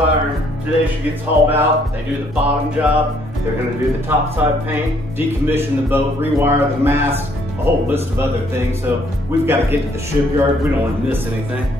siren. Today she gets hauled out. They do the bottom job. They're gonna do the top side paint, decommission the boat, rewire the mast, a whole list of other things. So we've got to get to the shipyard. We don't want to miss anything.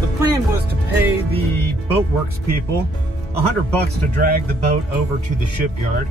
The plan was to pay the Boatworks people a hundred bucks to drag the boat over to the shipyard.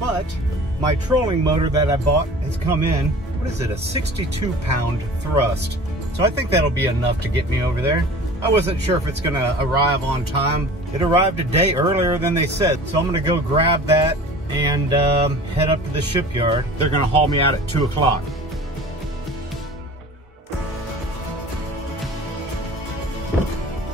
But my trolling motor that I bought has come in. What is it? A 62 pound thrust. So I think that'll be enough to get me over there. I wasn't sure if it's gonna arrive on time. It arrived a day earlier than they said. So I'm gonna go grab that and um, head up to the shipyard. They're gonna haul me out at two o'clock.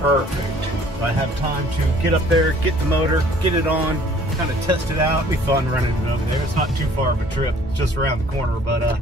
Perfect. I have time to get up there, get the motor, get it on, kind of test it out. It'll be fun running it over there. It's not too far of a trip, it's just around the corner, but uh,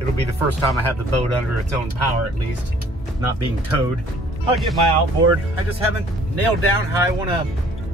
it'll be the first time I have the boat under its own power at least, not being towed. I'll get my outboard. I just haven't nailed down how I want to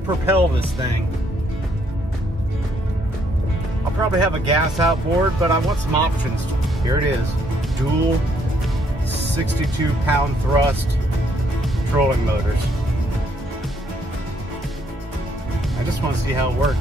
propel this thing. I'll probably have a gas outboard, but I want some options. Here it is, dual 62 pound thrust trolling motors. I just want to see how it works.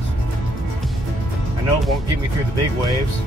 I know it won't get me through the big waves,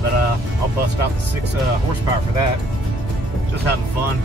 but uh, I'll bust out the six uh, horsepower for that. Just having fun.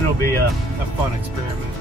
It'll be a, a fun experiment.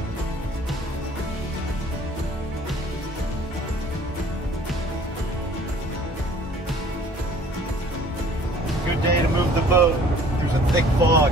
Good day to move the boat. There's a thick fog.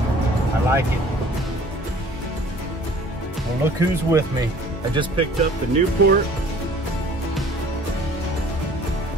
I like it. Well, look who's with me. I just picked up the Newport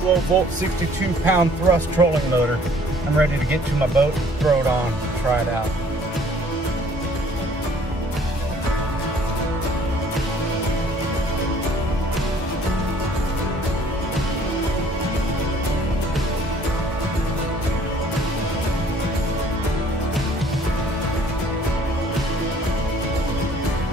12 volt 62 pound thrust trolling motor. I'm ready to get to my boat and throw it on, try it out.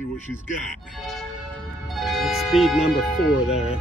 See what she's got. That's speed number four there.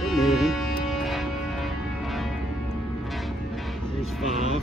We're moving. There's five.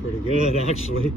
Pretty good, actually.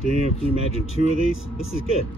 Damn, can you imagine two of these? This is good.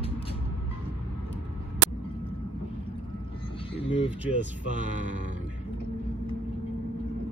We move just fine.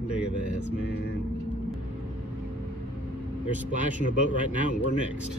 Look at this, man. They're splashing a boat right now and we're next.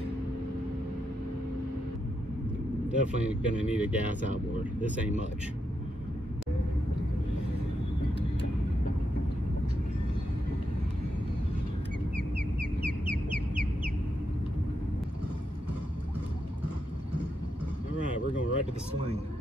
Definitely gonna need a gas outboard. This ain't much. All right, we're going right to the sling.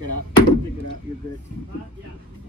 It up. Pick it up. You're good. Uh, All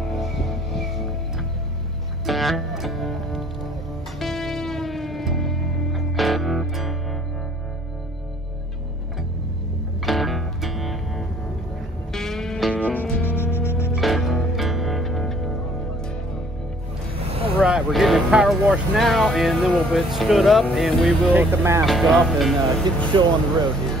right, we're getting a power wash now, and then we'll get stood up, and we will take the mast off and uh, get the show on the road here.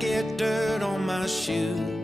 Get dirt on my shoes.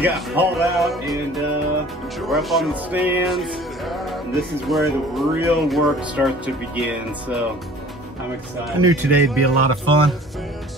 We got hauled out, and uh, we're up on the stands. And this is where the real work starts to begin. So I'm excited. I knew today'd be a lot of fun.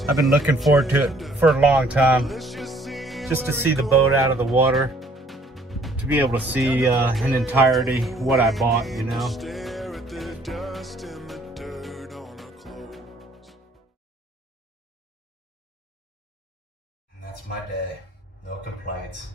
I've been looking forward to it for a long time. Just to see the boat out of the water, to be able to see uh, in entirety what I bought, you know. Stare at the dust and the dirt on her clothes. And that's my day. No complaints.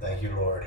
Thank you, Lord.